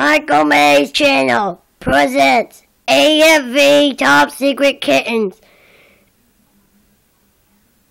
Michael Mayse channel presents AFV Top Secret Kittens.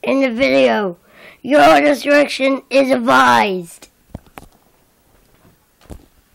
In the video, your destruction is advised.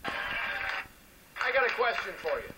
I got a question for you.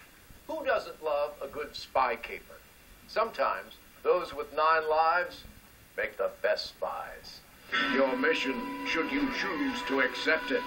Who doesn't love a good spy caper? Sometimes those with nine lives make the best spies. Your mission, should you choose to accept it.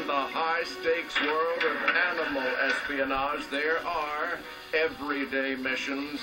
In the high stakes world of animal espionage, there are everyday missions.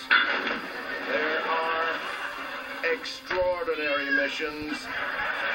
There are extraordinary missions.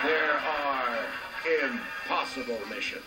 There are impossible missions.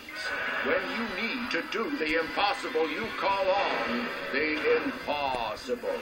When you need to do the impossible, you call on the impossible.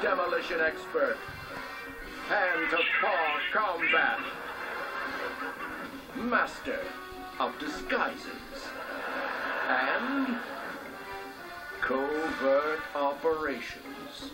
Demolition expert. Hand to paw combat. Master of disguises. And covert operations.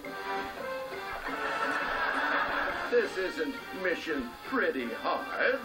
This isn't mission pretty hard.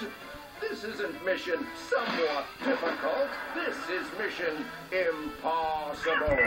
This isn't mission somewhat difficult. This is mission impossible.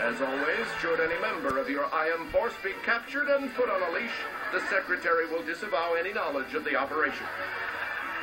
As always, should any member of your IM force be captured and put on a leash, the Secretary will disavow any knowledge of the operation.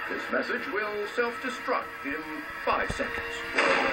This message will self-destruct in five seconds.